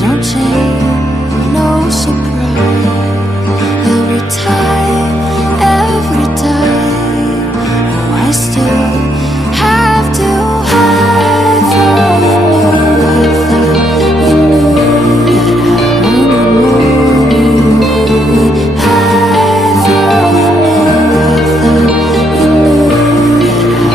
Don't change, no surprise. Every time.